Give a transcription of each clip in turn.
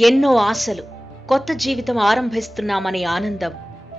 ఎన్నో ఆశలు కొత్త జీవితం ఆరంభిస్తున్నామనే ఆనందం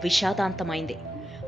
విషాదాంతమైంది.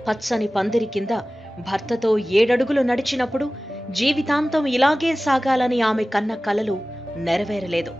పచ్చని పందిరి కింద భర్తతో ఏడడుగులు నడిచినప్పుడు జీవితాంతం ఇలాగే సాగాలని ఆమె కన్న కలలు నెరవేరలేదు.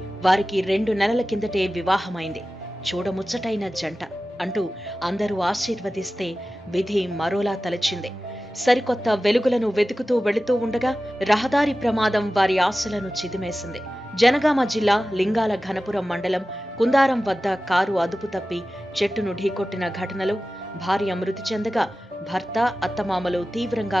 వారికి రెండు నెలల కిందటే వివాహమైంది. చూడముచ్చటైన జంట అంటూ అందరూ ఆశీర్వదిస్తే విధి మరోలా తలచింది. సరికొత్త వెలుగులను వెతుకుతూ వెళుతూ ఉండగా రహదారి ప్రమాదం వారి ఆశలను చిదిమేసింది. జనగామ జిల్లా లింగాల ఘనపురం మండలం కుందారం వద్ద కారు అదుపు తప్పి చెట్టును ఢీకొట్టిన ఘటనలో భార్య మృతి చెందగా భర్త అత్తమామలు తీవ్రంగా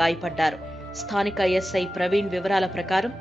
గాయపడ్డారు. స్థానిక ఎస్ఐ ప్రవీణ్ వివరాల ప్రకారం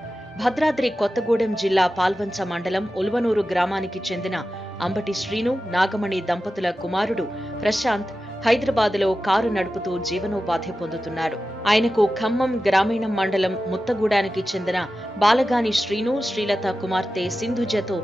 భద్రాద్రి కొత్తగూడెం జిల్లా పాల్వంచ మండలం ఉల్వనూరు గ్రామానికి చెందిన అంబటి శ్రీను నాగమణి దంపతుల కుమారుడు ప్రశాంత్ హైదరాబాద్లో కారు నడుపుతూ జీవనోపాధి పొందుతున్నాడు ఆయనకు ఖమ్మం గ్రామీణ మండలం ముత్తగూడానికి చెందిన బాలగాని శ్రీను శ్రీలత కుమార్తె సింధుజతో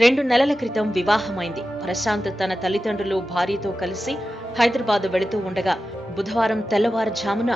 రెండు నెలల క్రితం వివాహమైంది. ప్రశాంత్ తన తల్లిదండ్రులు భార్యతో కలిసి హైదరాబాద్ వెళుతూ ఉండగా బుధవారం తెల్లవారుజామున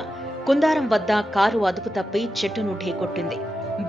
కుందారం వద్ద కారు అదుపు తప్పి చెట్టును ఢీకొట్టింది.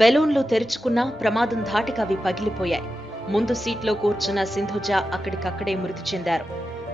బెలూన్లు తెరుచుకున్నా ప్రమాదం ధాటికి అవి పగిలిపోయాయి. ముందు సీట్లో కూర్చున్న సింధుజ అక్కడికక్కడే మృతి చెందారు.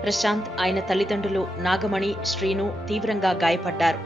ప్రశాంత్ ఆయన తల్లిదండ్రులు నాగమణి శ్రీను తీవ్రంగా గాయపడ్డారు.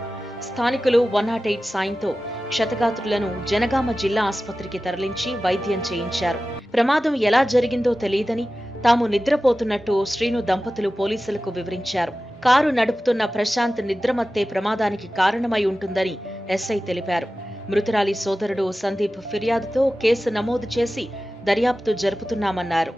స్థానికులు వన్ నాట్ ఎయిట్ సాయంతో క్షతగాత్రులను జనగామ జిల్లా ఆసుపత్రికి తరలించి వైద్యం చేయించారు. ప్రమాదం ఎలా జరిగిందో తెలియదని తాము నిద్రపోతున్నట్టు శ్రీను దంపతులు పోలీసులకు వివరించారు. కారు నడుపుతున్న ప్రశాంత్ నిద్రమత్తే ప్రమాదానికి కారణమై ఉంటుందని ఎస్ఐ తెలిపారు. మృతురాలి సోదరుడు సందీప్ ఫిర్యాదుతో కేసు నమోదు చేసి దర్యాప్తు జరుపుతున్నామన్నారు.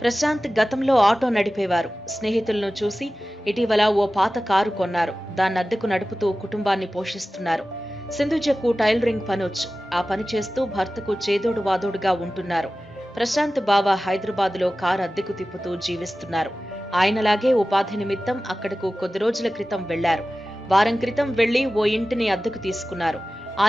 ప్రశాంత్ గతంలో ఆటో నడిపేవారు. స్నేహితులను చూసి ఇటీవల ఓ పాత కారు కొన్నారు. దాన్ని అద్దెకు నడుపుతూ కుటుంబాన్ని పోషిస్తున్నారు. సింధుజకు టైలరింగ్ పనొచ్చు. ఆ పని చేస్తూ భర్తకు చేదోడు వాదోడుగా ఉంటున్నారు. ప్రశాంత్ బావ హైదరాబాద్లో కారు అద్దెకు తిప్పుతూ జీవిస్తున్నారు. ఆయనలాగే ఉపాధి నిమిత్తం అక్కడకు కొద్ది రోజుల క్రితం వెళ్ళారు. వారం క్రితం వెళ్ళి ఓ ఇంటిని అద్దెకు తీసుకున్నారు. ఆ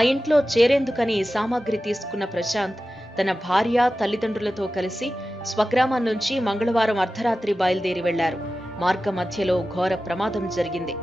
ఇంట్లో చేరేందుకని సామాగ్రి తీసుకున్న ప్రశాంత్ తన భార్య తల్లిదండ్రులతో కలిసి స్వగ్రామం నుంచి మంగళవారం అర్ధరాత్రి బయలుదేరి వెళ్ళారు. మార్గ మధ్యలో ఘోర ప్రమాదం జరిగింది.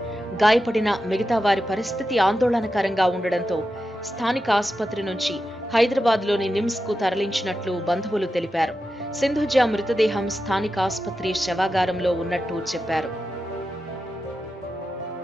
గాయపడిన మిగతా వారి పరిస్థితి ఆందోళనకరంగా ఉండడంతో స్థానిక ఆసుపత్రి నుంచి హైదరాబాద్లోని నిమ్స్కు తరలించినట్లు బంధువులు తెలిపారు. సింధుజ మృతదేహం స్థానిక ఆసుపత్రి శవాగారంలో ఉన్నట్టు చెప్పారు.